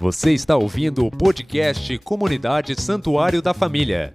Você está ouvindo o podcast Comunidade Santuário da Família.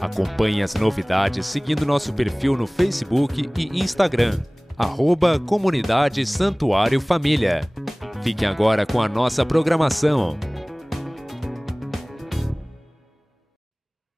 Acompanhe as novidades seguindo nosso perfil no Facebook e Instagram, arroba Comunidade Santuário Família. Fiquem agora com a nossa programação.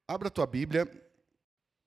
Abra tua Bíblia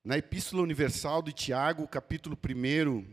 na Epístola Universal de Tiago, capítulo 1,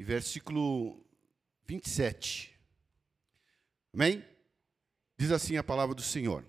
e versículo 27. Amém? Diz assim a palavra do Senhor.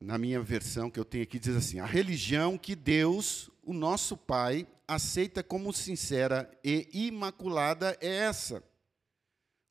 Na minha versão que eu tenho aqui, diz assim: A religião que Deus, o nosso Pai, aceita como sincera e imaculada é essa: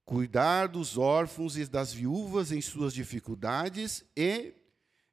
cuidar dos órfãos e das viúvas em suas dificuldades e,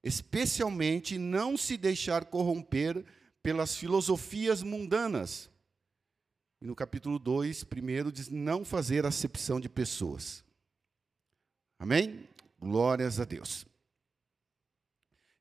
especialmente, não se deixar corromper pelas filosofias mundanas e no capítulo 2, primeiro, diz não fazer acepção de pessoas. Amém? Glórias a Deus.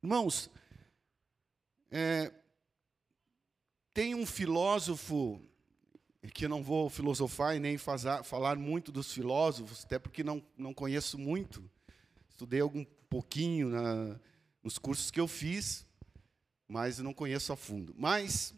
Irmãos, é, tem um filósofo, que eu não vou filosofar e nem falar muito dos filósofos, até porque não, não conheço muito, estudei algum pouquinho na, nos cursos que eu fiz, mas não conheço a fundo. Mas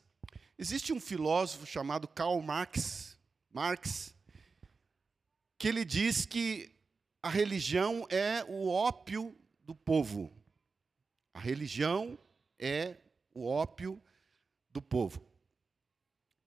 Existe um filósofo chamado Karl Marx, Marx, que ele diz que a religião é o ópio do povo. A religião é o ópio do povo.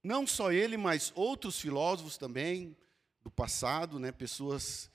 Não só ele, mas outros filósofos também do passado, né, pessoas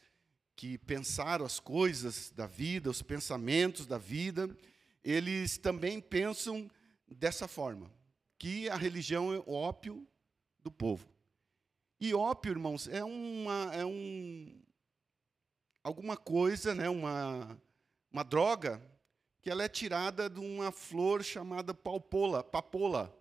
que pensaram as coisas da vida, os pensamentos da vida, eles também pensam dessa forma que a religião é o ópio do povo. E ópio, irmãos, é uma é um alguma coisa, né, uma uma droga que ela é tirada de uma flor chamada paupola, papola,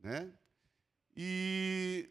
né? E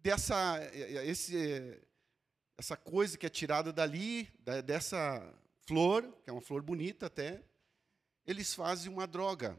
dessa esse essa coisa que é tirada dali, dessa flor, que é uma flor bonita até, eles fazem uma droga.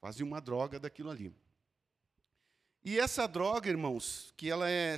Fazia uma droga daquilo ali. E essa droga, irmãos, que ela é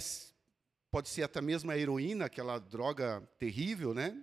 pode ser até mesmo a heroína, aquela droga terrível, né?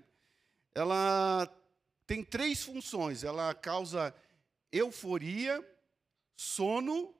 Ela tem três funções. Ela causa euforia, sono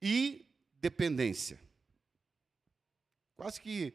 e dependência. Quase que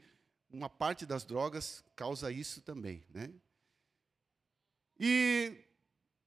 uma parte das drogas causa isso também, né? E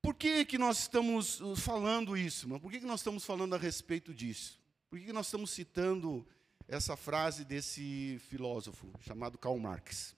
por que, que nós estamos uh, falando isso? Irmão? Por que, que nós estamos falando a respeito disso? Por que, que nós estamos citando essa frase desse filósofo chamado Karl Marx?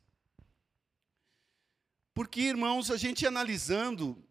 Porque, irmãos, a gente analisando,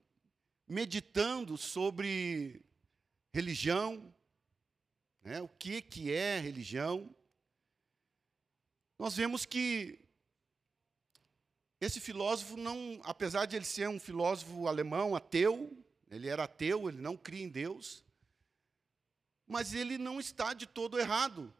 meditando sobre religião, né, o que, que é religião, nós vemos que esse filósofo não, apesar de ele ser um filósofo alemão, ateu, ele era ateu, ele não cria em Deus, mas ele não está de todo errado.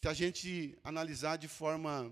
Se a gente analisar de forma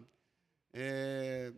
é,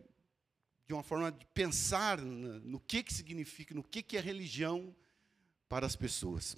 de uma forma de pensar no que, que significa, no que, que é religião para as pessoas.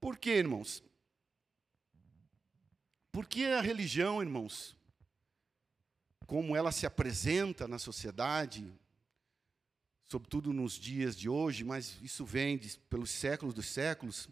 Por quê, irmãos? Porque a religião, irmãos, como ela se apresenta na sociedade, sobretudo nos dias de hoje, mas isso vem de, pelos séculos dos séculos.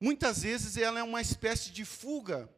Muitas vezes ela é uma espécie de fuga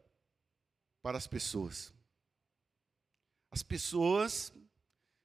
para as pessoas. As pessoas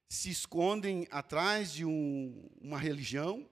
se escondem atrás de um, uma religião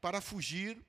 para fugir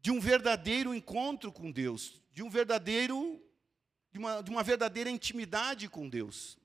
de um verdadeiro encontro com Deus, de um verdadeiro de uma, de uma verdadeira intimidade com Deus.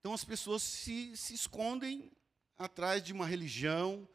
Então as pessoas se, se escondem atrás de uma religião,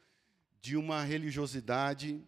de uma religiosidade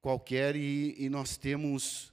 qualquer, e, e nós temos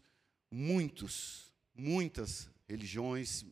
muitos, muitas religiões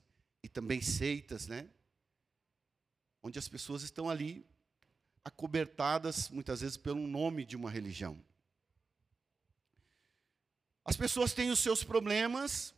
e também seitas, né? Onde as pessoas estão ali acobertadas muitas vezes pelo nome de uma religião. As pessoas têm os seus problemas,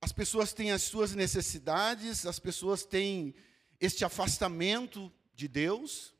as pessoas têm as suas necessidades, as pessoas têm este afastamento de Deus,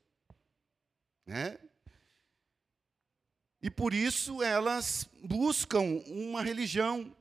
né? E por isso elas buscam uma religião.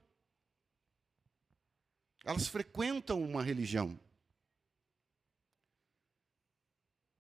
Elas frequentam uma religião.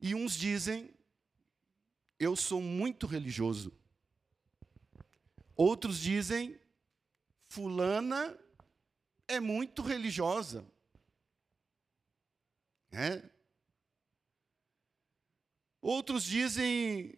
E uns dizem: Eu sou muito religioso. Outros dizem: Fulana é muito religiosa. É? Outros dizem,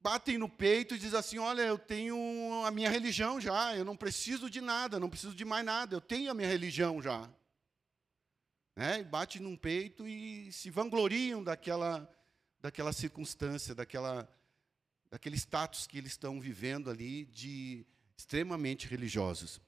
batem no peito e dizem assim: Olha, eu tenho a minha religião já, eu não preciso de nada, não preciso de mais nada, eu tenho a minha religião já. É, bate no peito e se vangloriam daquela, daquela circunstância, daquela, daquele status que eles estão vivendo ali de extremamente religiosos.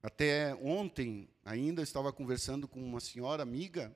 Até ontem, ainda, estava conversando com uma senhora amiga,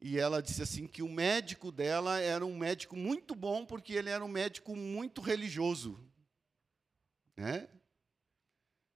e ela disse assim que o médico dela era um médico muito bom, porque ele era um médico muito religioso. Né?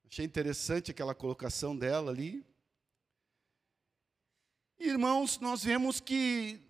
Achei interessante aquela colocação dela ali. Irmãos, nós vemos que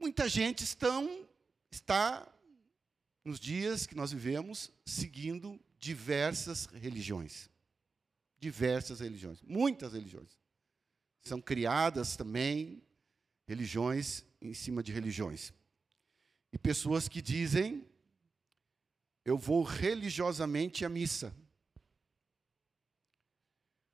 muita gente estão, está, nos dias que nós vivemos, seguindo diversas religiões diversas religiões, muitas religiões. São criadas também religiões em cima de religiões. E pessoas que dizem: eu vou religiosamente à missa.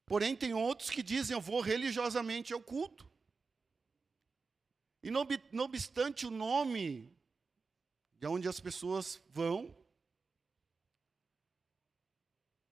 Porém, tem outros que dizem: eu vou religiosamente ao culto. E não, não obstante o nome de onde as pessoas vão,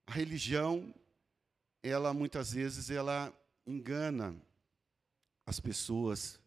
a religião ela muitas vezes ela engana as pessoas,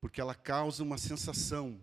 porque ela causa uma sensação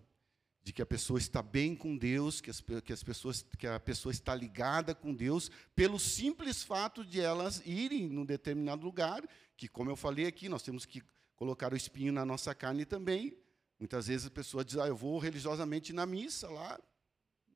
de que a pessoa está bem com Deus, que as, que as pessoas que a pessoa está ligada com Deus, pelo simples fato de elas irem num determinado lugar, que como eu falei aqui, nós temos que colocar o espinho na nossa carne também. Muitas vezes a pessoa diz: "Ah, eu vou religiosamente na missa lá,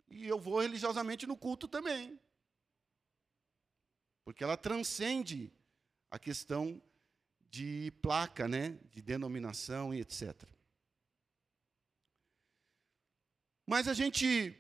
e eu vou religiosamente no culto também" porque ela transcende a questão de placa, né, de denominação e etc. Mas a gente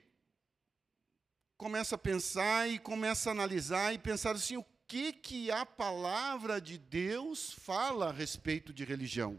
começa a pensar e começa a analisar e pensar assim, que que a palavra de Deus fala a respeito de religião?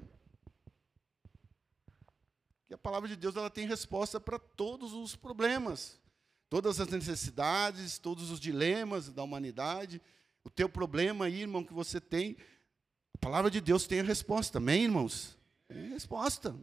E a palavra de Deus ela tem resposta para todos os problemas, todas as necessidades, todos os dilemas da humanidade. O teu problema aí, irmão, que você tem, a palavra de Deus tem a resposta, amém, irmãos? Tem resposta.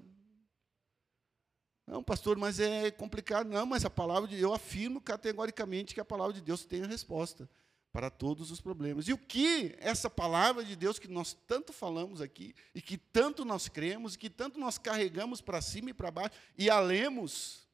Não, pastor, mas é complicado. Não, mas a palavra de eu afirmo categoricamente que a palavra de Deus tem a resposta para todos os problemas. E o que essa palavra de Deus que nós tanto falamos aqui, e que tanto nós cremos, e que tanto nós carregamos para cima e para baixo, e a lemos,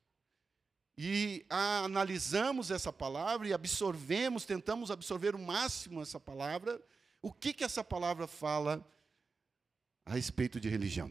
e analisamos essa palavra e absorvemos, tentamos absorver o máximo essa palavra, o que, que essa palavra fala a respeito de religião?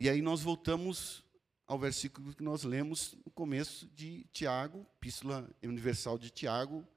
E aí nós voltamos ao versículo que nós lemos no começo de Tiago, Epístola Universal de Tiago,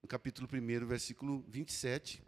no capítulo 1, versículo 27.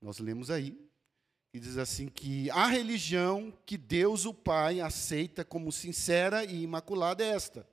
Nós lemos aí e diz assim que a religião que Deus o Pai aceita como sincera e imaculada é esta: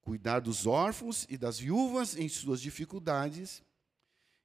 cuidar dos órfãos e das viúvas em suas dificuldades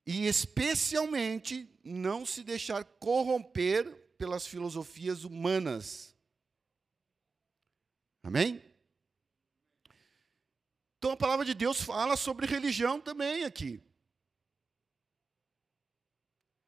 e especialmente não se deixar corromper pelas filosofias humanas. Amém? Então a palavra de Deus fala sobre religião também aqui.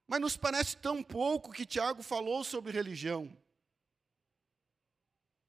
Mas nos parece tão pouco que Tiago falou sobre religião.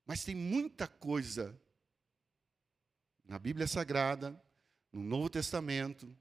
Mas tem muita coisa na Bíblia Sagrada, no Novo Testamento,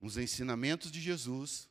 nos ensinamentos de Jesus,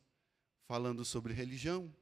falando sobre religião.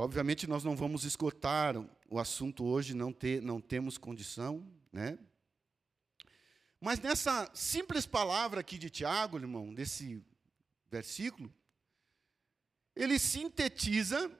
Obviamente, nós não vamos esgotar o assunto hoje, não, ter, não temos condição, né? Mas nessa simples palavra aqui de Tiago, irmão, desse versículo, ele sintetiza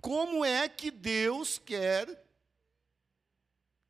como é que Deus quer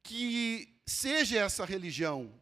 que seja essa religião.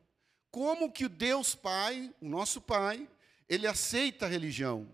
Como que o Deus Pai, o nosso Pai, ele aceita a religião.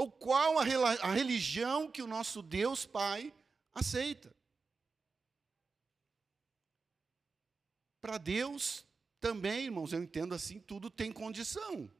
Ou qual a, religião que o nosso Deus Pai aceita? Para Deus também, irmãos, eu entendo assim, tudo tem condição.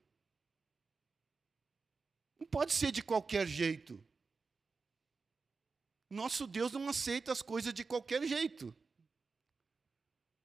Não pode ser de qualquer jeito. Nosso Deus não aceita as coisas de qualquer jeito.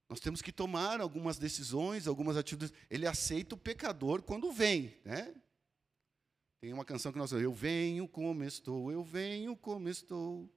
Nós temos que tomar algumas decisões, algumas atitudes. Ele aceita o pecador quando vem, né? Tem uma canção que nós eu venho como estou, eu venho como estou,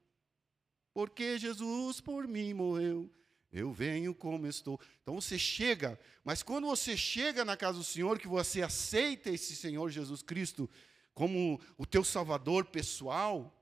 porque Jesus por mim morreu. Eu venho como estou. Então você chega, mas quando você chega na casa do Senhor, que você aceita esse Senhor Jesus Cristo como o teu Salvador pessoal,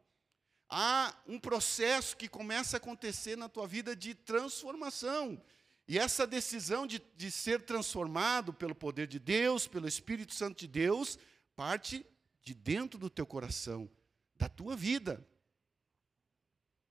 há um processo que começa a acontecer na tua vida de transformação. E essa decisão de, de ser transformado pelo poder de Deus, pelo Espírito Santo de Deus, parte de dentro do teu coração, da tua vida.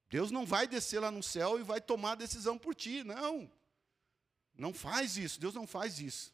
Deus não vai descer lá no céu e vai tomar a decisão por ti, não. Não faz isso, Deus não faz isso.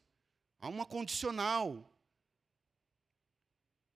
Há uma condicional.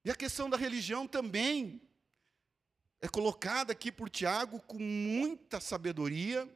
E a questão da religião também é colocada aqui por Tiago com muita sabedoria.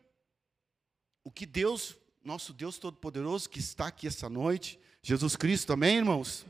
O que Deus, nosso Deus Todo-Poderoso, que está aqui essa noite, Jesus Cristo, amém, irmãos?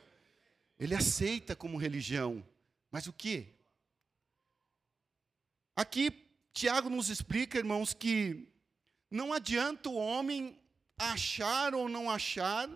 Ele aceita como religião. Mas o que? Aqui Tiago nos explica, irmãos, que não adianta o homem achar ou não achar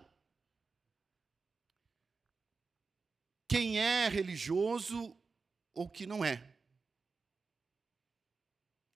quem é religioso ou que não é.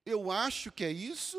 Eu acho que é isso,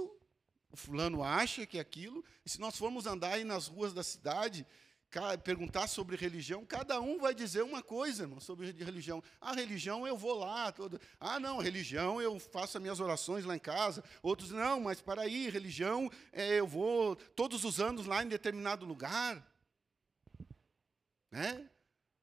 o fulano acha que é aquilo, e se nós formos andar aí nas ruas da cidade, perguntar sobre religião, cada um vai dizer uma coisa, irmão, sobre religião. A religião eu vou lá. Todo... Ah, não, religião eu faço as minhas orações lá em casa. Outros, não, mas para aí, religião é, eu vou todos os anos lá em determinado lugar. Né?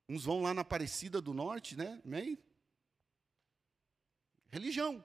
Uns vão lá na Aparecida do Norte, né? Amém? Religião.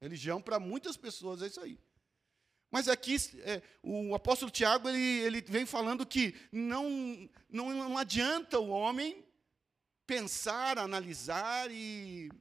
Religião para muitas pessoas é isso aí. Mas aqui é, o apóstolo Tiago ele, ele vem falando que não, não, não adianta o homem pensar, analisar e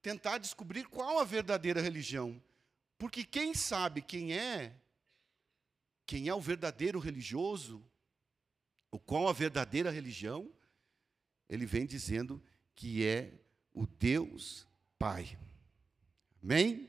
tentar descobrir qual a verdadeira religião. Porque quem sabe quem é, quem é o verdadeiro religioso, ou qual a verdadeira religião, ele vem dizendo que é o Deus Pai. Amém?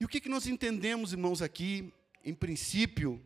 E o que, que nós entendemos, irmãos, aqui, em princípio,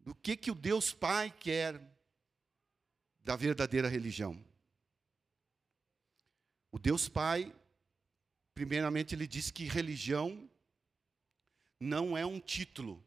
do que, que o Deus Pai quer da verdadeira religião? O Deus Pai, primeiramente, ele diz que religião não é um título.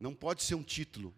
Não pode ser um título.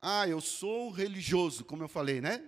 Ah, eu sou religioso, como eu falei, né?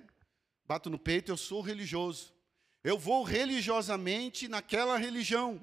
Bato no peito, eu sou religioso. Eu vou religiosamente naquela religião.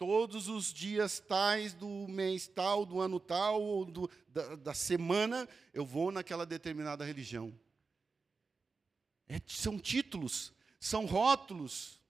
Todos os dias tais do mês tal, do ano tal, ou do, da, da semana, eu vou naquela determinada religião. É, são títulos, são rótulos.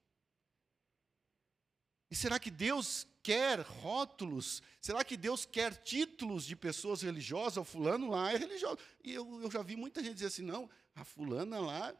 E será que Deus quer rótulos? Será que Deus quer títulos de pessoas religiosas? O fulano lá é religioso. E eu, eu já vi muita gente dizer assim, não, a fulana lá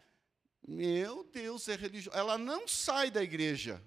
meu Deus, é religiosa. Ela não sai da igreja.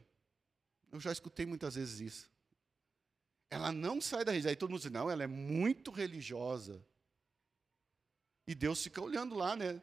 Eu já escutei muitas vezes isso. Ela não sai da igreja. Aí todo mundo diz, não, ela é muito religiosa. E Deus fica olhando lá, né?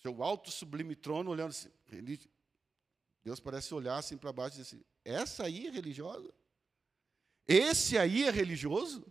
Seu alto sublime trono, olhando assim. Deus parece olhar assim para baixo e dizer assim: essa aí é religiosa? Esse aí é religioso?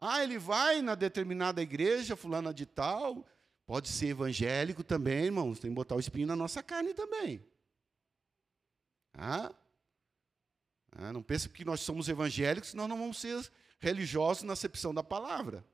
Ah, ele vai na determinada igreja, fulana de tal, Pode ser evangélico também, irmãos. Tem que botar o espinho na nossa carne também. Ah? ah não pense que nós somos evangélicos, nós não vamos ser religiosos na acepção da palavra.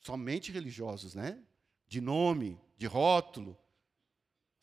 Somente religiosos, né? De nome, de rótulo.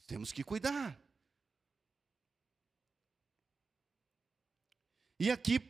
Temos que cuidar. E aqui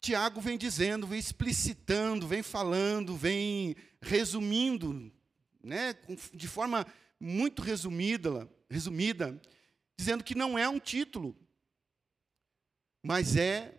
Tiago vem dizendo, vem explicitando, vem falando, vem resumindo né, de forma muito resumida, resumida, dizendo que não é um título, mas é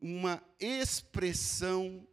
uma expressão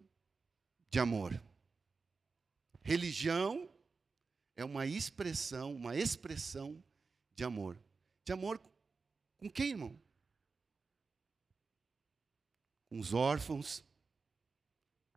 de amor. Religião é uma expressão, uma expressão de amor. De amor com quem, irmão? Com os órfãos,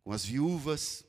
com as viúvas,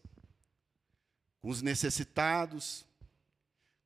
com os necessitados,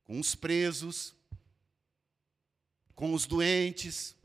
com os presos, com os doentes,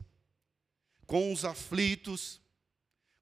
com os aflitos,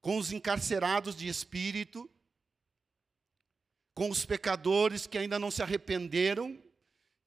com os encarcerados de espírito, com os pecadores que ainda não se arrependeram,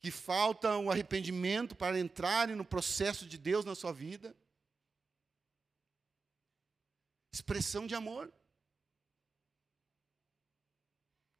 que falta um arrependimento para entrarem no processo de Deus na sua vida. Expressão de amor.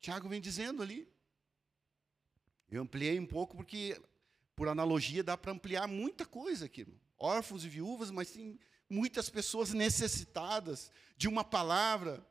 Tiago vem dizendo ali. Eu ampliei um pouco porque, por analogia, dá para ampliar muita coisa aqui. Órfãos e viúvas, mas tem muitas pessoas necessitadas de uma palavra,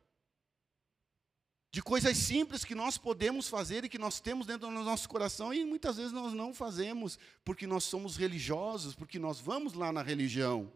de coisas simples que nós podemos fazer e que nós temos dentro do nosso coração e muitas vezes nós não fazemos porque nós somos religiosos, porque nós vamos lá na religião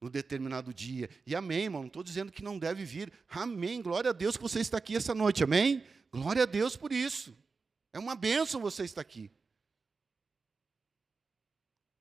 no determinado dia. E amém, irmão, não estou dizendo que não deve vir. Amém, glória a Deus que você está aqui essa noite, amém? Glória a Deus por isso. É uma bênção você estar aqui.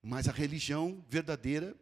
Mas a religião verdadeira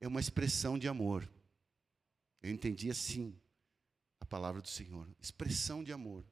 é uma expressão de amor. Eu entendi assim a palavra do Senhor. Expressão de amor.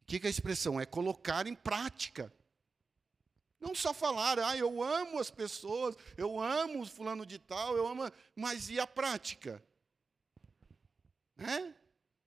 O que é a expressão? É colocar em prática. Não só falar, ah, eu amo as pessoas, eu amo fulano de tal, eu amo, mas e a prática? Né?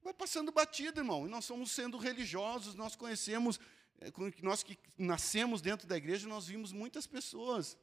Vai passando batido, irmão. E nós somos sendo religiosos, nós conhecemos, é, nós que nascemos dentro da igreja, nós vimos muitas pessoas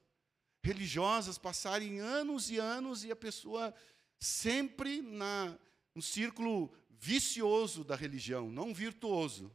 religiosas passarem anos e anos e a pessoa sempre na, um círculo vicioso da religião, não virtuoso,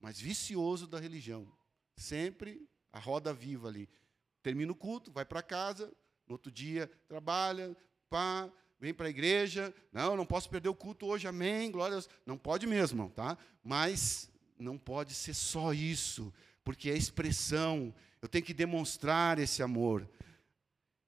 mas vicioso da religião. Sempre a roda viva ali. Termina o culto, vai para casa, no outro dia trabalha, pá, vem para a igreja. Não, não posso perder o culto hoje, amém, glória a Deus. Não pode mesmo, tá? Mas não pode ser só isso, porque é expressão. Eu tenho que demonstrar esse amor.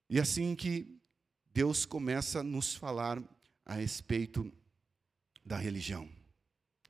E assim que Deus começa a nos falar a respeito da religião.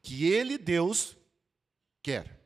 Que ele, Deus, quer.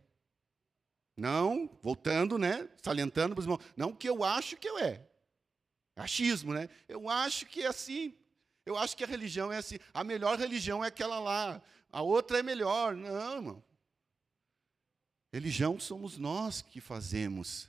Não, voltando, né? Salientando para os irmãos, não que eu acho que eu é. Achismo, né? Eu acho que é assim. Eu acho que a religião é assim. A melhor religião é aquela lá. A outra é melhor. Não, irmão. Religião somos nós que fazemos.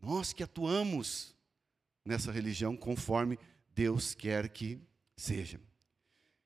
Nós que atuamos nessa religião conforme Deus quer que seja.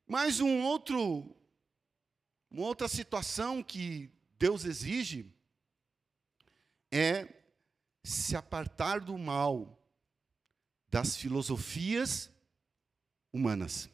Mas um outro, uma outra situação que Deus exige é se apartar do mal das filosofias humanas.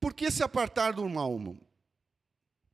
Por que se apartar do mal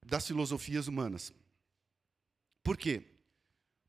das filosofias humanas? Por quê?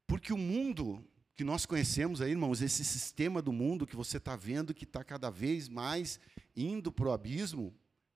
Porque o mundo que nós conhecemos aí, irmãos, esse sistema do mundo que você está vendo que está cada vez mais indo para o abismo,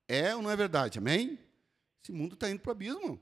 é ou não é verdade? Amém? Esse mundo está indo para o abismo.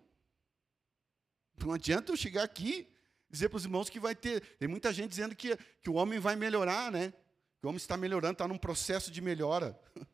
Não adianta eu chegar aqui dizer para os irmãos que vai ter. Tem muita gente dizendo que, que o homem vai melhorar, né? O homem está melhorando, está num processo de melhora.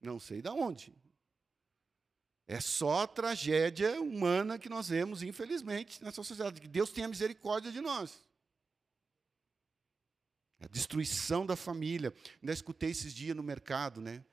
Não sei de onde. É só tragédia humana que nós vemos, infelizmente, nessa sociedade. Que Deus tenha misericórdia de nós. A destruição da família. Ainda escutei esses dias no mercado, né?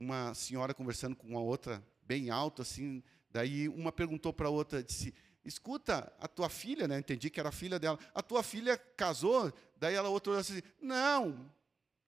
uma senhora conversando com uma outra bem alto assim, daí uma perguntou para a outra, disse: "Escuta, a tua filha, né? Entendi que era filha dela. A tua filha casou?" Daí ela outra olhou assim: "Não.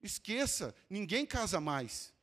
Esqueça, ninguém casa mais."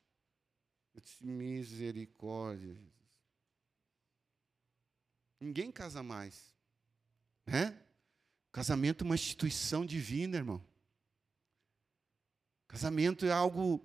Eu disse: "Misericórdia." Ninguém casa mais. Né? Casamento é uma instituição divina, irmão. Casamento é algo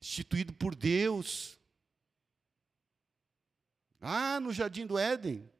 instituído por Deus. Ah, no jardim do Éden,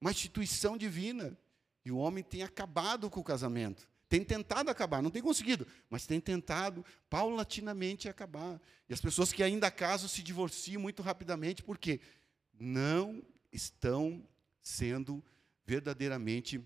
uma instituição divina. E o homem tem acabado com o casamento. Tem tentado acabar, não tem conseguido, mas tem tentado paulatinamente acabar. E as pessoas que ainda casam se divorciam muito rapidamente, porque não estão sendo verdadeiramente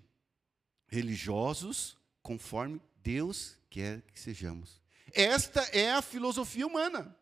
religiosos conforme Deus quer que sejamos. Esta é a filosofia humana.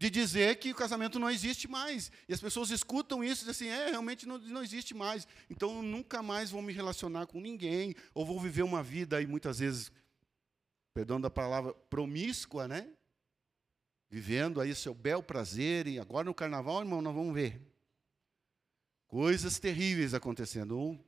De dizer que o casamento não existe mais. E as pessoas escutam isso e dizem assim: é, realmente não, não existe mais. Então eu nunca mais vou me relacionar com ninguém, ou vou viver uma vida aí muitas vezes, perdão da palavra, promíscua, né? Vivendo aí seu bel prazer, e agora no carnaval, irmão, nós vamos ver. Coisas terríveis acontecendo. Ou,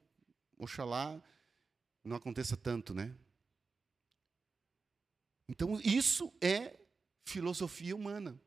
oxalá não aconteça tanto, né? Então, isso é filosofia humana.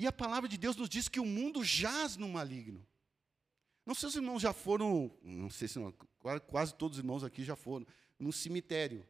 E a palavra de Deus nos diz que o mundo jaz no maligno. Não sei se os irmãos já foram, não sei se não, quase todos os irmãos aqui já foram, no cemitério.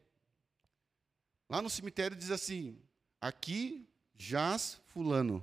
Lá no cemitério diz assim: aqui jaz fulano.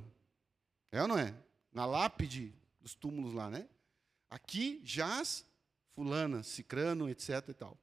É ou não é? Na lápide dos túmulos lá, né? Aqui jaz fulana, cicrano, etc. e tal.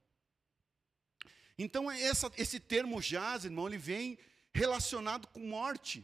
Então, essa, esse termo jaz, irmão, ele vem relacionado com morte.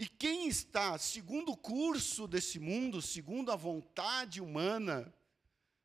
E quem está segundo o curso desse mundo, segundo a vontade humana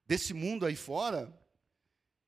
desse mundo aí fora,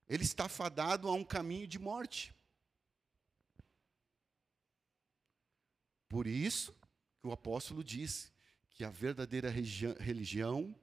ele está fadado a um caminho de morte. Por isso que o apóstolo diz que a verdadeira religião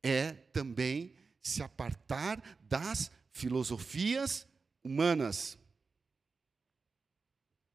é também se apartar das filosofias humanas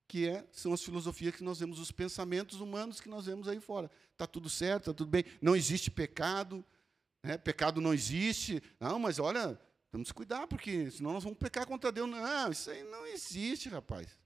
que é, são as filosofias que nós vemos, os pensamentos humanos que nós vemos aí fora. Está tudo certo, está tudo bem, não existe pecado, né? pecado não existe. Não, mas olha, temos que cuidar, porque senão nós vamos pecar contra Deus. Não, isso aí não existe, rapaz.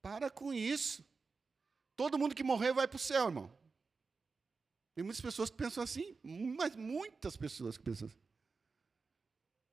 Para com isso. Todo mundo que morrer vai para o céu, irmão. Tem muitas pessoas que pensam assim, mas muitas pessoas que pensam assim.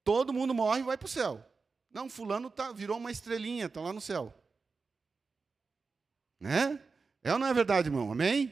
Todo mundo morre e vai para o céu. Não, fulano tá, virou uma estrelinha, está lá no céu. Né? É ou não é verdade, irmão? Amém?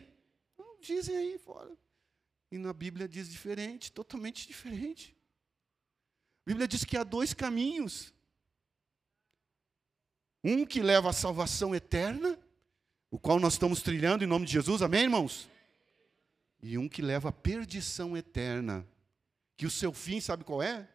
Então, dizem aí fora. E na Bíblia diz diferente, totalmente diferente. A Bíblia diz que há dois caminhos. Um que leva à salvação eterna, o qual nós estamos trilhando em nome de Jesus, amém, irmãos? E um que leva à perdição eterna, que o seu fim, sabe qual é?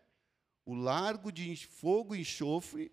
O largo de fogo e enxofre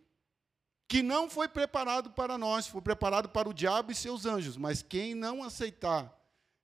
que não foi preparado para nós, foi preparado para o diabo e seus anjos. Mas quem não aceitar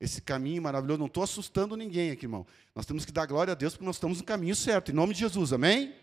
esse caminho maravilhoso, não estou assustando ninguém aqui, irmão. Nós temos que dar glória a Deus porque nós estamos no caminho certo, em nome de Jesus, amém?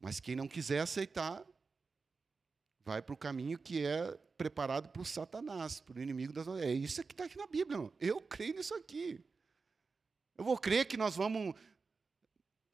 Mas quem não quiser aceitar, vai para o caminho que é preparado para o Satanás, para o inimigo das. É isso que está aqui na Bíblia, irmão. Eu creio nisso aqui. Eu vou crer que nós vamos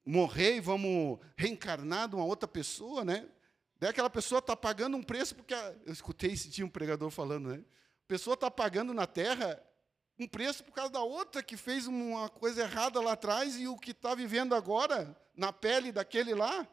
morrer e vamos reencarnar de uma outra pessoa, né? Daí aquela pessoa está pagando um preço, porque eu escutei esse dia um pregador falando, né? A pessoa está pagando na terra um preço por causa da outra que fez uma coisa errada lá atrás e o que está vivendo agora, na pele daquele lá,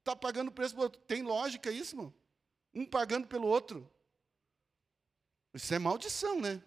está pagando preço pelo outro. Tem lógica isso, irmão? Um pagando pelo outro. Isso é maldição, né?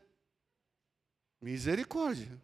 Misericórdia.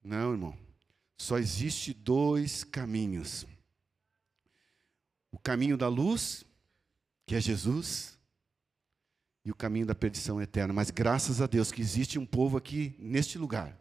Não, irmão. Só existe dois caminhos o caminho da luz, que é Jesus, e o caminho da perdição eterna. Mas graças a Deus que existe um povo aqui neste lugar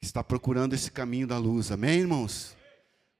que está procurando esse caminho da luz. Amém, irmãos?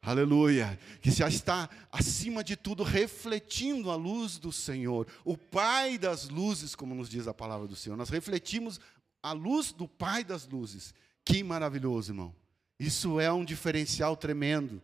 Aleluia. Que já está, acima de tudo, refletindo a luz do Senhor, o Pai das luzes, como nos diz a palavra do Senhor. Nós refletimos a luz do Pai das luzes. Que maravilhoso, irmão. Isso é um diferencial tremendo.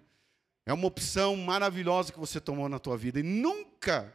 É uma opção maravilhosa que você tomou na tua vida. E nunca,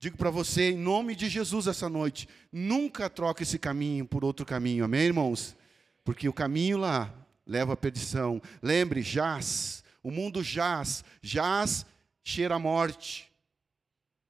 digo para você, em nome de Jesus essa noite, nunca troque esse caminho por outro caminho. Amém, irmãos? Porque o caminho lá leva à perdição. Lembre, jaz. O mundo jaz. Jaz cheira a morte.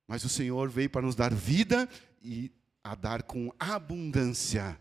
Mas o Senhor veio para nos dar vida e a dar com abundância.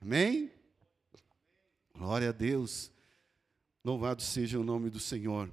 Amém? Glória a Deus. Louvado seja o nome do Senhor.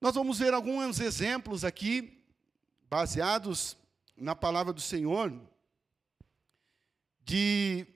Nós vamos ver alguns exemplos aqui, baseados na palavra do Senhor, de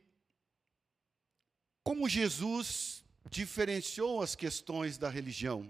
como Jesus diferenciou as questões da religião.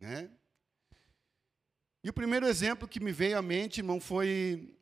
Né? E o primeiro exemplo que me veio à mente, irmão, foi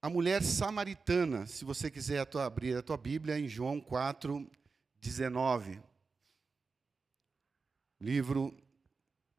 a mulher samaritana. Se você quiser a tua, abrir a tua Bíblia em João 4, 19. Livro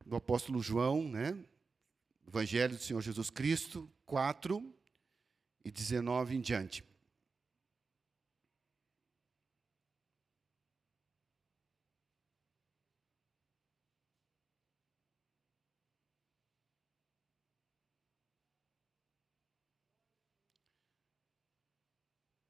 do apóstolo João, né? Evangelho do Senhor Jesus Cristo, 4 e 19 em diante.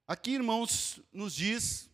Aqui, irmãos, nos diz,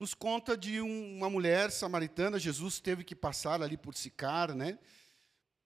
nos conta de uma mulher samaritana. Jesus teve que passar ali por Sicar, né?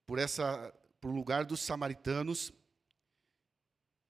Por essa, por lugar dos samaritanos.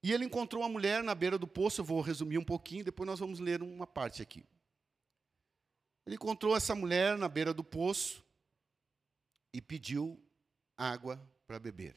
E ele encontrou uma mulher na beira do poço. Eu vou resumir um pouquinho, depois nós vamos ler uma parte aqui. Ele encontrou essa mulher na beira do poço e pediu água para beber.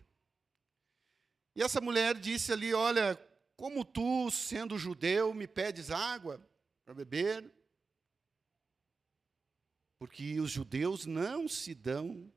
E essa mulher disse ali: Olha, como tu, sendo judeu, me pedes água para beber? Porque os judeus não se dão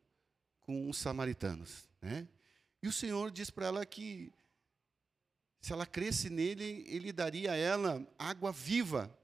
com os samaritanos. Né? E o Senhor diz para ela que, se ela cresce nele, ele daria a ela água viva.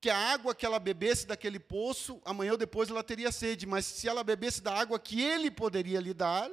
Que a água que ela bebesse daquele poço, amanhã ou depois ela teria sede, mas se ela bebesse da água que ele poderia lhe dar,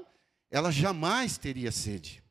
ela jamais teria sede.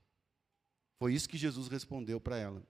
Foi isso que Jesus respondeu para ela.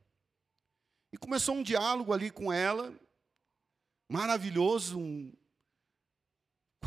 E começou um diálogo ali com ela, maravilhoso. Um...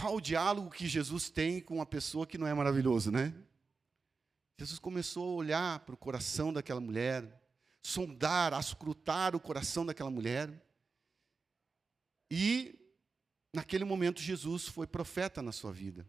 Qual o diálogo que Jesus tem com uma pessoa que não é maravilhoso, né? Jesus começou a olhar para o coração daquela mulher, sondar, escrutar o coração daquela mulher. E, naquele momento, Jesus foi profeta na sua vida.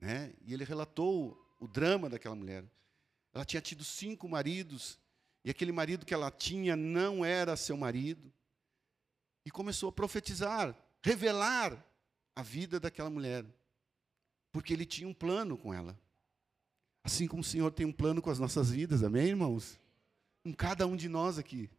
Né? E ele relatou o drama daquela mulher. Ela tinha tido cinco maridos, e aquele marido que ela tinha não era seu marido. E começou a profetizar, revelar a vida daquela mulher, porque ele tinha um plano com ela. Assim como o Senhor tem um plano com as nossas vidas, amém, irmãos? Com cada um de nós aqui.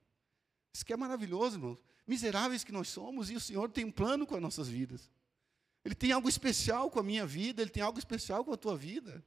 Isso que é maravilhoso, irmãos. Miseráveis que nós somos, e o Senhor tem um plano com as nossas vidas. Ele tem algo especial com a minha vida, ele tem algo especial com a tua vida.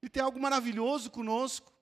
Ele tem algo maravilhoso conosco.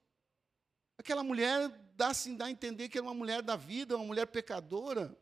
Aquela mulher dá, assim, dá a entender que era uma mulher da vida, uma mulher pecadora.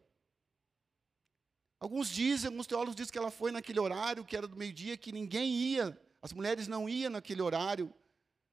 Alguns dizem, alguns teólogos dizem que ela foi naquele horário, que era do meio-dia, que ninguém ia, as mulheres não iam naquele horário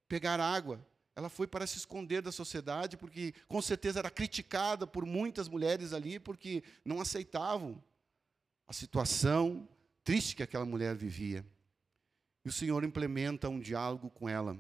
pegar água. Ela foi para se esconder da sociedade, porque com certeza era criticada por muitas mulheres ali, porque não aceitavam a situação triste que aquela mulher vivia. E o Senhor implementa um diálogo com ela.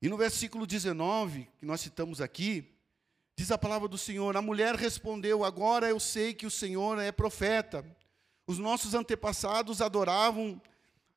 E no versículo 19, que nós citamos aqui, diz a palavra do Senhor: A mulher respondeu: Agora eu sei que o Senhor é profeta. Os nossos antepassados adoravam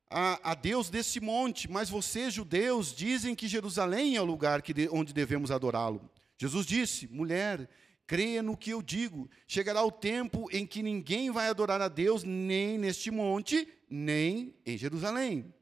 a, a Deus desse monte, mas vocês, judeus, dizem que Jerusalém é o lugar que de, onde devemos adorá-lo. Jesus disse: Mulher, creia no que eu digo. Chegará o tempo em que ninguém vai adorar a Deus nem neste monte, nem em Jerusalém.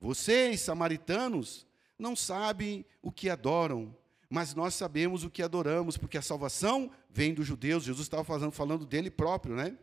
Vocês, samaritanos, não sabem o que adoram, mas nós sabemos o que adoramos, porque a salvação vem dos judeus. Jesus estava falando, falando dele próprio, né?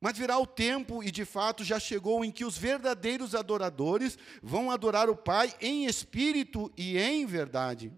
Mas virá o tempo, e de fato já chegou, em que os verdadeiros adoradores vão adorar o Pai em espírito e em verdade.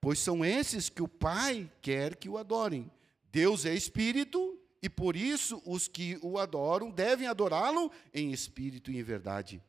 Pois são esses que o Pai quer que o adorem. Deus é espírito e por isso os que o adoram devem adorá-lo em espírito e em verdade.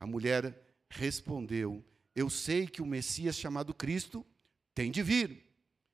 A mulher respondeu: Eu sei que o Messias chamado Cristo tem de vir.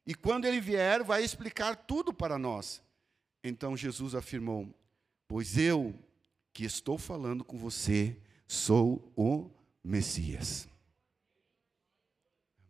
E quando ele vier, vai explicar tudo para nós. Então Jesus afirmou: Pois eu que estou falando com você sou o Messias.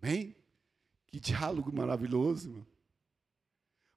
Amém? Que diálogo maravilhoso.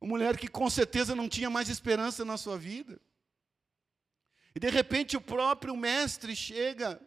Uma mulher que com certeza não tinha mais esperança na sua vida. E de repente o próprio mestre chega,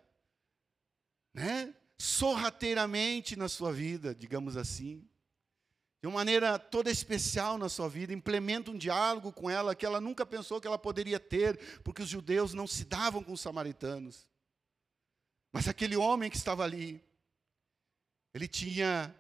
né, sorrateiramente na sua vida, digamos assim, de uma maneira toda especial na sua vida, implementa um diálogo com ela que ela nunca pensou que ela poderia ter, porque os judeus não se davam com os samaritanos. Mas aquele homem que estava ali, ele tinha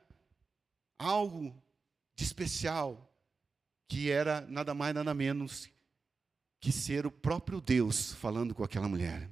algo de especial que era nada mais, nada menos que ser o próprio Deus falando com aquela mulher.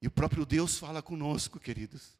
E o próprio Deus fala conosco, queridos.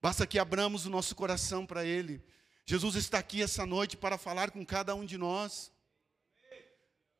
Basta que abramos o nosso coração para Ele. Jesus está aqui essa noite para falar com cada um de nós,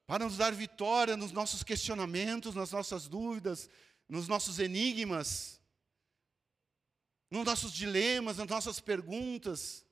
para nos dar vitória nos nossos questionamentos, nas nossas dúvidas, nos nossos enigmas, nos nossos dilemas, nas nossas perguntas,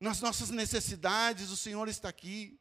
nas nossas necessidades, o Senhor está aqui.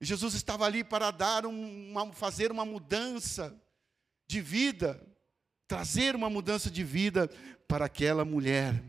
Jesus estava ali para dar uma, fazer uma mudança de vida, trazer uma mudança de vida para aquela mulher.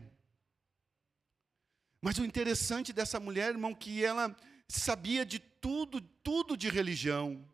Mas o interessante dessa mulher, irmão, que ela sabia de tudo, tudo de religião.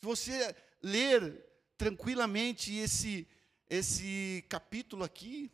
Se você ler tranquilamente esse esse capítulo aqui,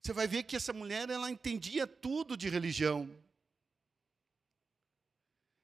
você vai ver que essa mulher ela entendia tudo de religião.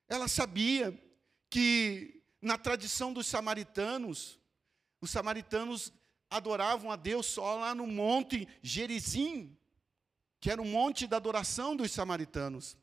Ela sabia que na tradição dos samaritanos, os samaritanos adoravam a Deus só lá no monte Gerizim, que era o monte da adoração dos samaritanos.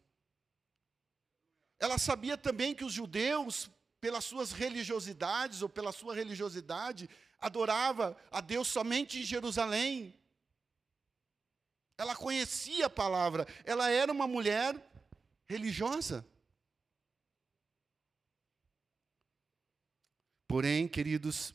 Ela sabia também que os judeus, pelas suas religiosidades ou pela sua religiosidade, adorava a Deus somente em Jerusalém. Ela conhecia a palavra, ela era uma mulher religiosa. Porém, queridos,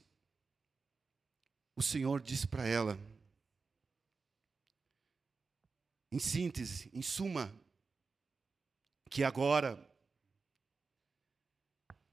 o Senhor disse para ela, em síntese, em suma, que agora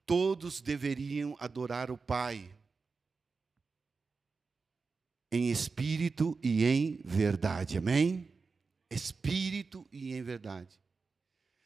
todos deveriam adorar o Pai em espírito e em verdade. Amém? Espírito e em verdade.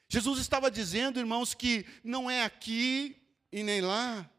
Jesus estava dizendo, irmãos, que não é aqui e nem lá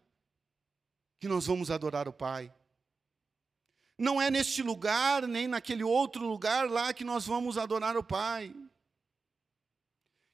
que nós vamos adorar o Pai. Não é neste lugar, nem naquele outro lugar lá que nós vamos adorar o Pai.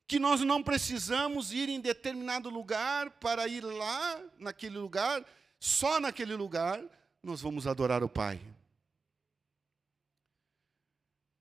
Que nós não precisamos ir em determinado lugar para ir lá, naquele lugar, só naquele lugar nós vamos adorar o Pai.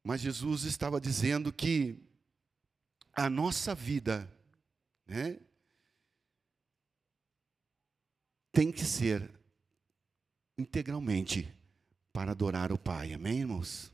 Mas Jesus estava dizendo que a nossa vida, né, tem que ser integralmente para adorar o Pai. Amém, irmãos?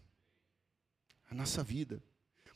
A nossa vida.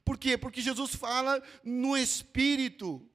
Por quê? Porque Jesus fala no Espírito.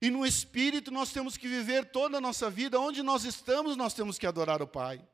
E no Espírito nós temos que viver toda a nossa vida. Onde nós estamos, nós temos que adorar o Pai.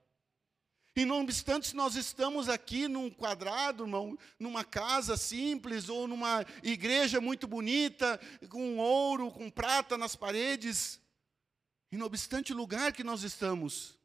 E não obstante se nós estamos aqui num quadrado, irmão, numa casa simples ou numa igreja muito bonita, com ouro, com prata nas paredes, e não obstante o lugar que nós estamos,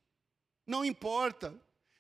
não importa.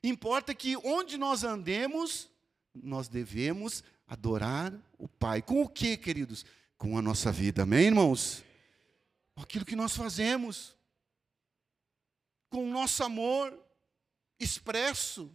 Importa que onde nós andemos, nós devemos adorar o Pai. Com o que, queridos? Com a nossa vida, amém, irmãos? Com aquilo que nós fazemos, com o nosso amor expresso,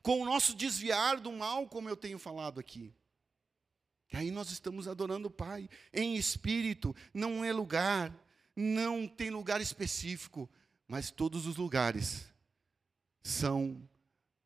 com o nosso desviar do mal, como eu tenho falado aqui. E aí nós estamos adorando o Pai em espírito, não é lugar, não tem lugar específico, mas todos os lugares são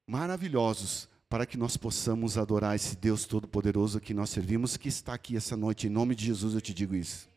maravilhosos para que nós possamos adorar esse Deus Todo-Poderoso que nós servimos, que está aqui essa noite. Em nome de Jesus eu te digo isso.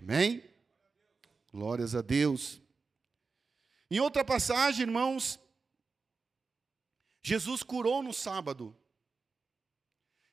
Amém? Glórias a Deus. Em outra passagem, irmãos, Jesus curou no sábado.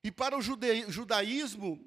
E para o judaísmo,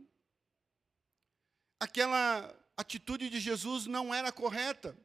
aquela atitude de Jesus não era correta.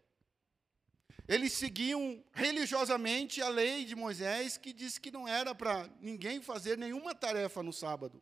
Eles seguiam religiosamente a lei de Moisés, que diz que não era para ninguém fazer nenhuma tarefa no sábado.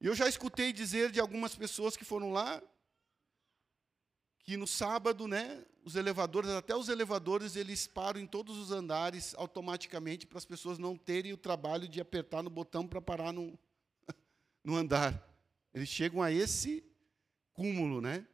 E eu já escutei dizer de algumas pessoas que foram lá, que no sábado, né, os elevadores, até os elevadores, eles param em todos os andares automaticamente para as pessoas não terem o trabalho de apertar no botão para parar no, no andar. Eles chegam a esse cúmulo, né?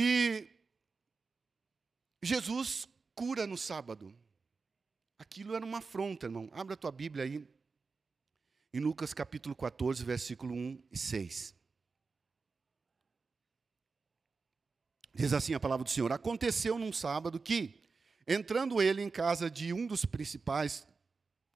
E Jesus cura no sábado. Aquilo era uma afronta, irmão. Abra a tua Bíblia aí, em Lucas capítulo 14, versículo 1 e 6. Diz assim a palavra do Senhor: Aconteceu num sábado que, entrando ele em casa de um dos principais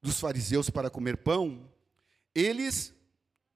dos fariseus para comer pão, eles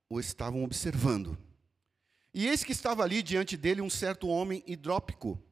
o estavam observando. E eis que estava ali diante dele um certo homem hidrópico.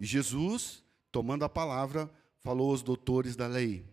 E Jesus, tomando a palavra, falou aos doutores da lei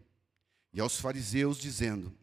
e aos fariseus, dizendo: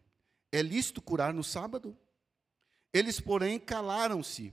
É lícito curar no sábado? Eles, porém, calaram-se.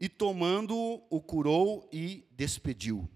e tomando-o, o curou e despediu.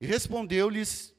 E respondeu-lhes,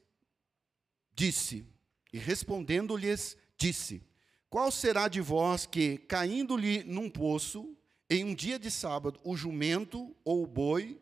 disse, e respondendo-lhes, disse: Qual será de vós que, caindo-lhe num poço, em um dia de sábado, o jumento ou o boi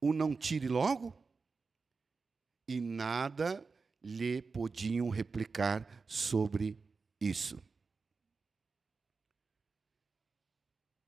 o não tire logo? E nada lhe podiam replicar sobre isso.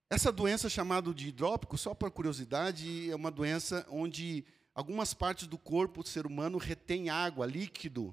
Essa doença chamada de hidrópico, só por curiosidade, é uma doença onde algumas partes do corpo do ser humano retém água, líquido.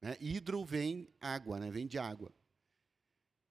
Né? Hidro vem água, né? vem de água.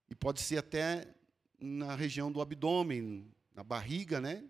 E pode ser até na região do abdômen, na barriga, né?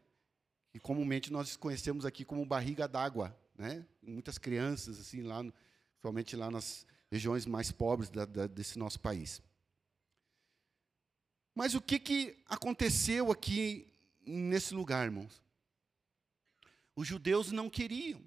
que comumente nós conhecemos aqui como barriga d'água. Né? Muitas crianças, assim, lá, principalmente lá nas regiões mais pobres da, da, desse nosso país. Mas o que, que aconteceu aqui nesse lugar, irmãos? Os judeus não queriam.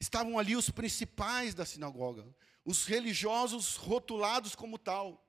Estavam ali os principais da sinagoga, os religiosos rotulados como tal.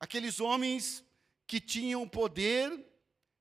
Aqueles homens que tinham o poder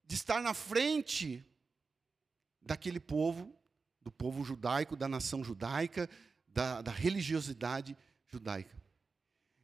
de estar na frente daquele povo, do povo judaico, da nação judaica, da, da religiosidade judaica.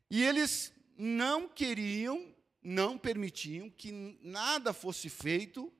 E eles não queriam não permitiam que nada fosse feito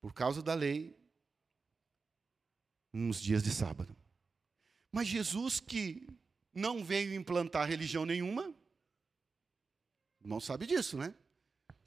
por causa da lei nos dias de sábado. Mas Jesus que não veio implantar religião nenhuma, o irmão sabe disso, né?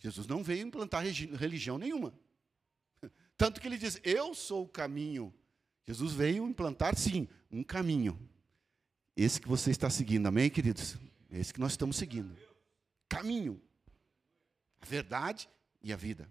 Jesus não veio implantar religião nenhuma. Tanto que ele diz: Eu sou o caminho. Jesus veio implantar, sim, um caminho. Esse que você está seguindo, amém, queridos? Esse que nós estamos seguindo. Caminho a verdade e a vida.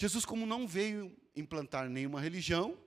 Jesus, como não veio implantar nenhuma religião,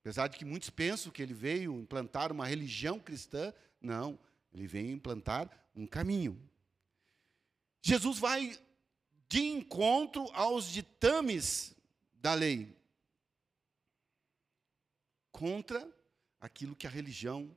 apesar de que muitos pensam que ele veio implantar uma religião cristã, não, ele veio implantar um caminho. Jesus vai de encontro aos ditames da lei, contra aquilo que a religião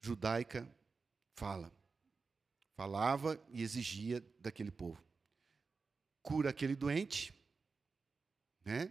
judaica fala falava e exigia daquele povo. Cura aquele doente, né?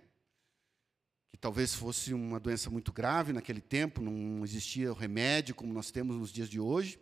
que talvez fosse uma doença muito grave naquele tempo, não existia remédio como nós temos nos dias de hoje.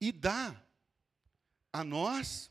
E dá a nós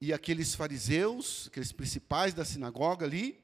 e aqueles fariseus, aqueles principais da sinagoga ali,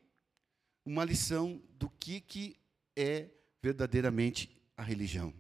uma lição do que, que é verdadeiramente a religião.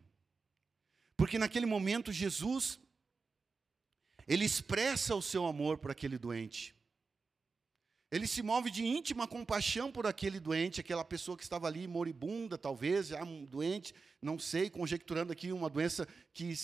Porque naquele momento Jesus ele expressa o seu amor por aquele doente. Ele se move de íntima compaixão por aquele doente, aquela pessoa que estava ali moribunda, talvez, já um doente, não sei, conjecturando aqui uma doença que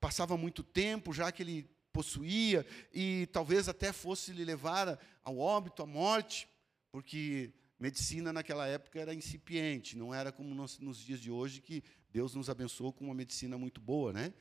passava muito tempo, já que ele possuía, e talvez até fosse lhe levar ao óbito, à morte, porque medicina naquela época era incipiente, não era como nos, nos dias de hoje que Deus nos abençoou com uma medicina muito boa, né?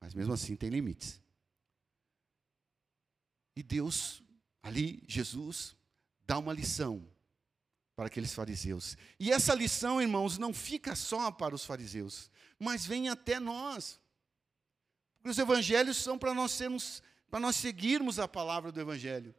Mas mesmo assim tem limites. E Deus, ali, Jesus, dá uma lição para aqueles fariseus. E essa lição, irmãos, não fica só para os fariseus, mas vem até nós. Os evangelhos são para nós sermos, para nós seguirmos a palavra do evangelho.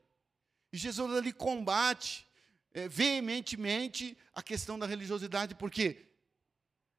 E Jesus ali combate é, veementemente a questão da religiosidade, porque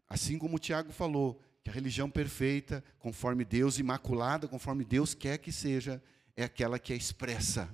Assim como o Tiago falou, que a religião perfeita, conforme Deus, imaculada, conforme Deus quer que seja, é aquela que é expressa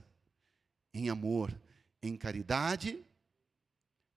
em amor, em caridade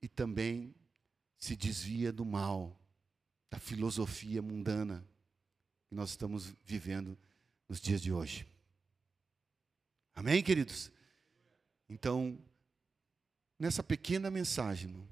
e também se desvia do mal, da filosofia mundana que nós estamos vivendo nos dias de hoje. Amém, queridos? Então, nessa pequena mensagem, irmão,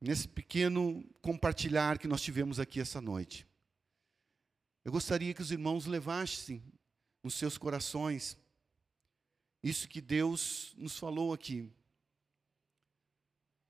nesse pequeno compartilhar que nós tivemos aqui essa noite. Eu gostaria que os irmãos levassem nos seus corações isso que Deus nos falou aqui,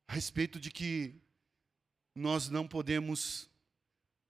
a respeito de que nós não podemos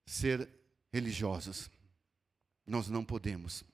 ser religiosos. Nós não podemos.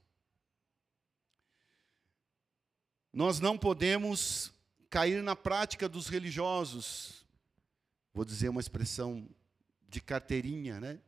Nós não podemos cair na prática dos religiosos, vou dizer uma expressão de carteirinha, né?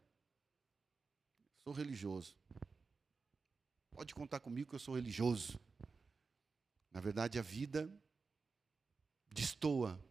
Sou religioso. Pode contar comigo que eu sou religioso. Na verdade, a vida destoa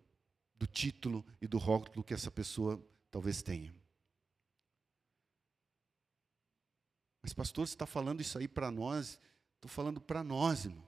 do título e do rótulo que essa pessoa talvez tenha. Mas, pastor, você está falando isso aí para nós? Estou falando para nós, irmão.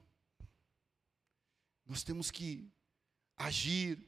Nós temos que agir.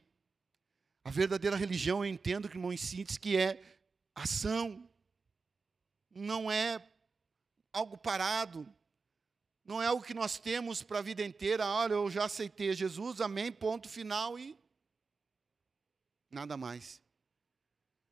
A verdadeira religião, eu entendo que, irmão, em síntese, que é ação. Não é algo parado. Não é algo que nós temos para a vida inteira. Olha, eu já aceitei Jesus, amém, ponto final e nada mais.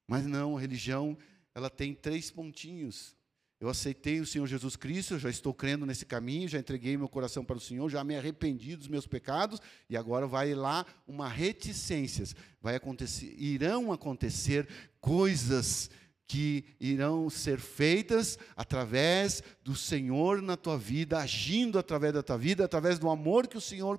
Mas não, a religião, ela tem três pontinhos. Eu aceitei o Senhor Jesus Cristo, já estou crendo nesse caminho, já entreguei meu coração para o Senhor, já me arrependi dos meus pecados e agora vai lá uma reticências. Vai acontecer, irão acontecer coisas que irão ser feitas através do Senhor na tua vida, agindo através da tua vida, através do amor que o Senhor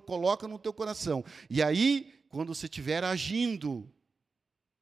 coloca no teu coração. E aí, quando você estiver agindo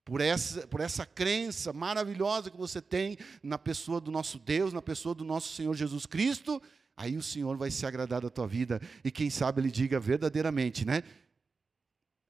por essa, por essa crença maravilhosa que você tem na pessoa do nosso Deus, na pessoa do nosso Senhor Jesus Cristo, aí o Senhor vai se agradar da tua vida e quem sabe ele diga verdadeiramente, né?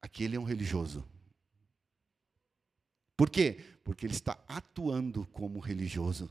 Aquele é um religioso. Por quê? Porque ele está atuando como religioso.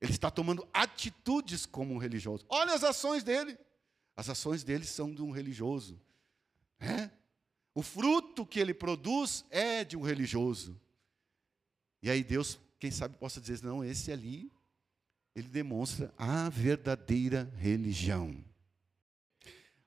Ele está tomando atitudes como um religioso. Olha as ações dele. As ações dele são de um religioso. É? O fruto que ele produz é de um religioso. E aí Deus, quem sabe, possa dizer: não, esse ali, ele demonstra a verdadeira religião.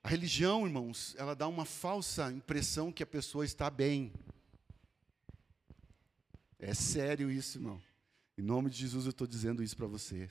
A religião, irmãos, ela dá uma falsa impressão que a pessoa está bem. É sério isso, irmão. Em nome de Jesus eu estou dizendo isso para você.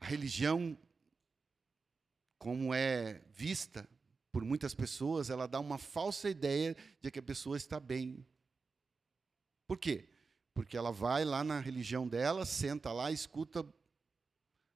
A religião, como é vista, por muitas pessoas, ela dá uma falsa ideia de que a pessoa está bem. Por quê? Porque ela vai lá na religião dela, senta lá, escuta,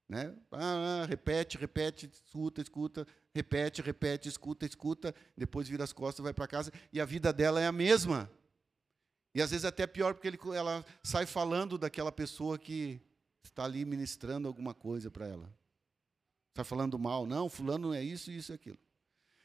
né? Ah, repete, repete, escuta, escuta, repete, repete, escuta, escuta, depois vira as costas, vai para casa e a vida dela é a mesma. E às vezes até pior porque ele, ela sai falando daquela pessoa que está ali ministrando alguma coisa para ela. Está falando mal, não, fulano é isso, isso e aquilo.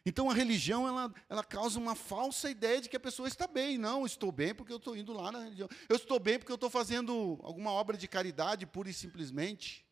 Então a religião ela, ela causa uma falsa ideia de que a pessoa está bem. Não, estou bem porque eu estou indo lá na religião. Eu estou bem porque eu estou fazendo alguma obra de caridade pura e simplesmente.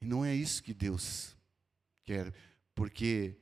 E não é isso que Deus quer, porque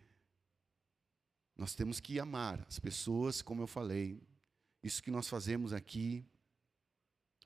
nós temos que amar as pessoas, como eu falei. Isso que nós fazemos aqui,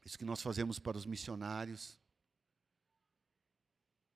isso que nós fazemos para os missionários,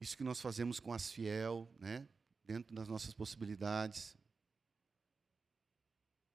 isso que nós fazemos com as fiel, né? Dentro das nossas possibilidades.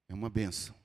É uma benção.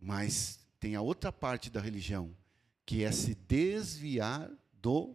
Mas tem a outra parte da religião, que é se desviar do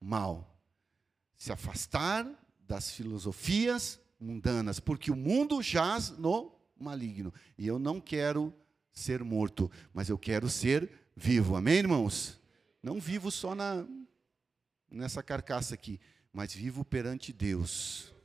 mal. Se afastar das filosofias mundanas, porque o mundo jaz no maligno. E eu não quero ser morto, mas eu quero ser vivo. Amém, irmãos? Não vivo só na nessa carcaça aqui, mas vivo perante Deus.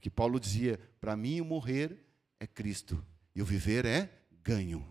Porque Paulo dizia: para mim o morrer é Cristo e o viver é ganho.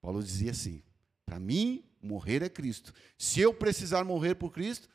Paulo dizia assim: para mim morrer é Cristo. Se eu precisar morrer por Cristo,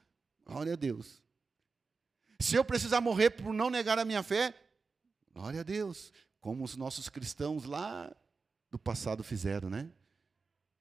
glória a Deus. Se eu precisar morrer por não negar a minha fé, glória a Deus. Como os nossos cristãos lá do passado fizeram, né?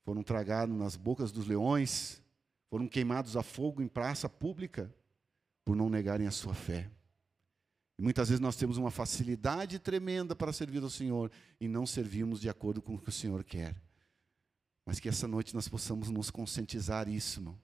Foram tragados nas bocas dos leões, foram queimados a fogo em praça pública por não negarem a sua fé. E muitas vezes nós temos uma facilidade tremenda para servir ao Senhor e não servimos de acordo com o que o Senhor quer. Mas que essa noite nós possamos nos conscientizar isso.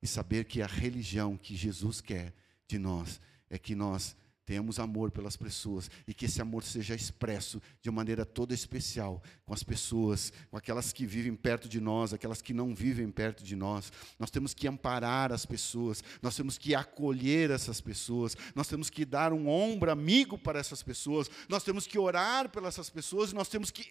E saber que a religião que Jesus quer de nós é que nós tenhamos amor pelas pessoas e que esse amor seja expresso de maneira toda especial com as pessoas, com aquelas que vivem perto de nós, aquelas que não vivem perto de nós. Nós temos que amparar as pessoas, nós temos que acolher essas pessoas, nós temos que dar um ombro amigo para essas pessoas, nós temos que orar pelas pessoas e nós temos que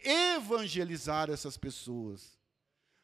evangelizar essas pessoas.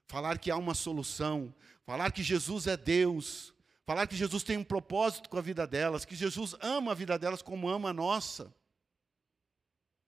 Falar que há uma solução, falar que Jesus é Deus, Falar que Jesus tem um propósito com a vida delas, que Jesus ama a vida delas como ama a nossa.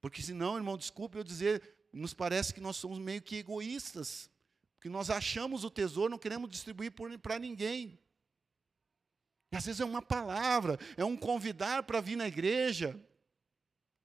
Porque senão, irmão, desculpe eu dizer, nos parece que nós somos meio que egoístas. Porque nós achamos o tesouro, não queremos distribuir para ninguém. E às vezes é uma palavra, é um convidar para vir na igreja,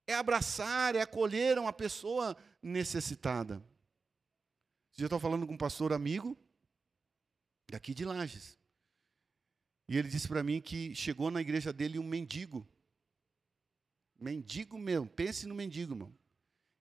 é abraçar, é acolher uma pessoa necessitada. Eu estou falando com um pastor amigo, daqui de Lages. E ele disse para mim que chegou na igreja dele um mendigo. Mendigo mesmo, pense no mendigo, irmão.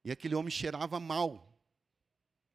E aquele homem cheirava mal.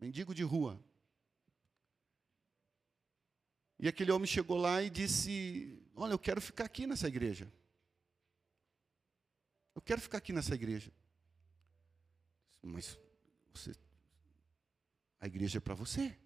Mendigo de rua. E aquele homem chegou lá e disse: Olha, eu quero ficar aqui nessa igreja. Eu quero ficar aqui nessa igreja. Mas você, a igreja é para você.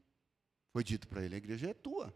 Foi dito para ele: a igreja é tua.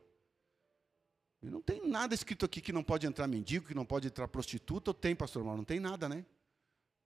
E não tem nada escrito aqui que não pode entrar mendigo, que não pode entrar prostituta. Tem, pastor Mauro? Não tem nada, né?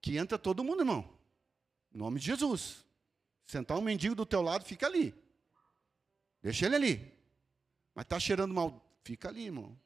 Que entra todo mundo, irmão. Em nome de Jesus. Sentar um mendigo do teu lado, fica ali. Deixa ele ali. Mas está cheirando mal, fica ali, irmão.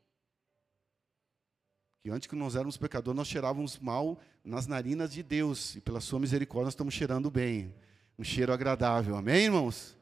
Que antes que nós éramos pecadores, nós cheirávamos mal nas narinas de Deus. E pela sua misericórdia nós estamos cheirando bem. Um cheiro agradável. Amém, irmãos?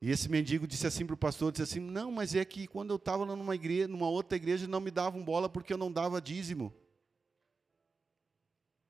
E esse mendigo disse assim para o pastor, disse assim, não, mas é que quando eu estava numa igreja, numa outra igreja, não me davam bola porque eu não dava dízimo.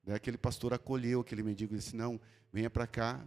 Daí aquele pastor acolheu aquele mendigo e disse, não, venha para cá,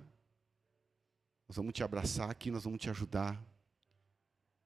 nós vamos te abraçar aqui, nós vamos te ajudar.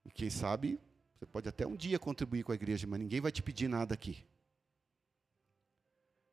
E quem sabe, você pode até um dia contribuir com a igreja, mas ninguém vai te pedir nada aqui.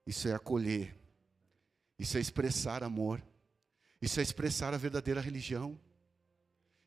Isso é acolher. Isso é expressar amor. Isso é expressar a verdadeira religião.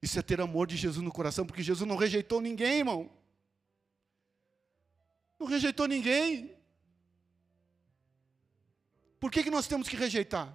Isso é ter amor de Jesus no coração, porque Jesus não rejeitou ninguém, irmão. Não rejeitou ninguém. Por que, que nós temos que rejeitar?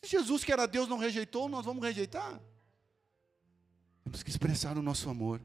Se Jesus, que era Deus, não rejeitou, nós vamos rejeitar. Temos que expressar o nosso amor,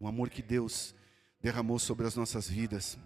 o amor que Deus derramou sobre as nossas vidas.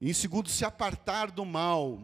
E em segundo, se apartar do mal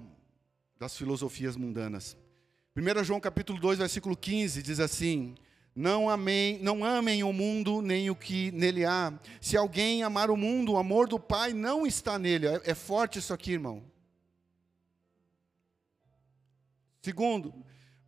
das filosofias mundanas. 1 João capítulo 2, versículo 15 diz assim: não amem, não amem o mundo nem o que nele há. Se alguém amar o mundo, o amor do Pai não está nele. É, é forte isso aqui, irmão. Segundo,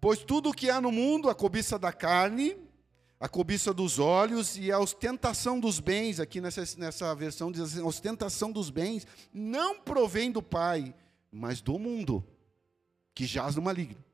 Pois tudo o que há no mundo, a cobiça da carne, a cobiça dos olhos e a ostentação dos bens, aqui nessa, nessa versão diz assim: a ostentação dos bens, não provém do Pai, mas do mundo, que jaz no maligno.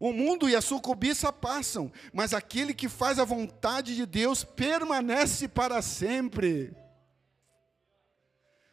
O mundo e a sua cobiça passam, mas aquele que faz a vontade de Deus permanece para sempre.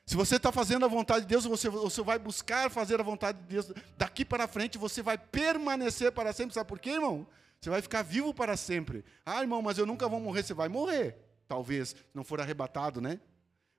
Se você está fazendo a vontade de Deus, você, você vai buscar fazer a vontade de Deus. Daqui para frente, você vai permanecer para sempre. Sabe por quê, irmão? Você vai ficar vivo para sempre. Ah, irmão, mas eu nunca vou morrer. Você vai morrer. Talvez, não for arrebatado, né?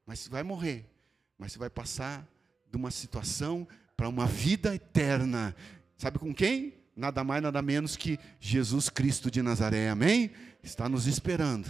Mas você vai morrer. Mas você vai passar de uma situação para uma vida eterna. Sabe com quem? Nada mais, nada menos que Jesus Cristo de Nazaré. Amém? Está nos esperando.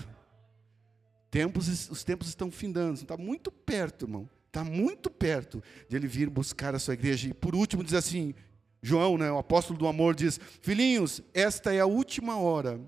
Tempos, os tempos estão findando. Está muito perto, irmão. Está muito perto de ele vir buscar a sua igreja. E por último, diz assim: João, né, o apóstolo do amor, diz: Filhinhos, esta é a última hora.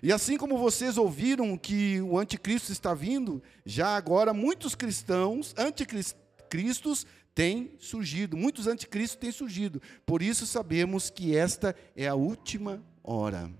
E assim como vocês ouviram que o anticristo está vindo, já agora muitos cristãos, anticristos, têm surgido, muitos anticristos têm surgido. Por isso sabemos que esta é a última hora.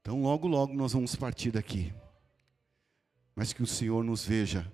Então, logo, logo nós vamos partir daqui. Mas que o Senhor nos veja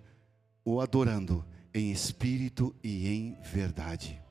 o adorando em espírito e em verdade,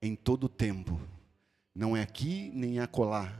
em todo tempo, não é aqui nem acolá,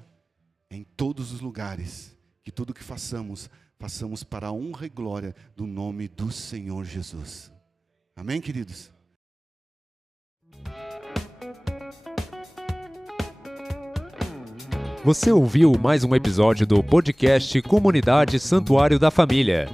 é em todos os lugares, que tudo que façamos, façamos para a honra e glória do nome do Senhor Jesus. Amém, queridos? Você ouviu mais um episódio do podcast Comunidade Santuário da Família.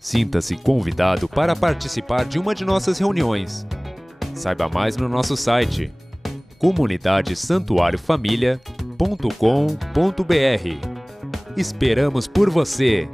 Sinta-se convidado para participar de uma de nossas reuniões. Saiba mais no nosso site comunidadesantuariofamilia.com.br. Esperamos por você!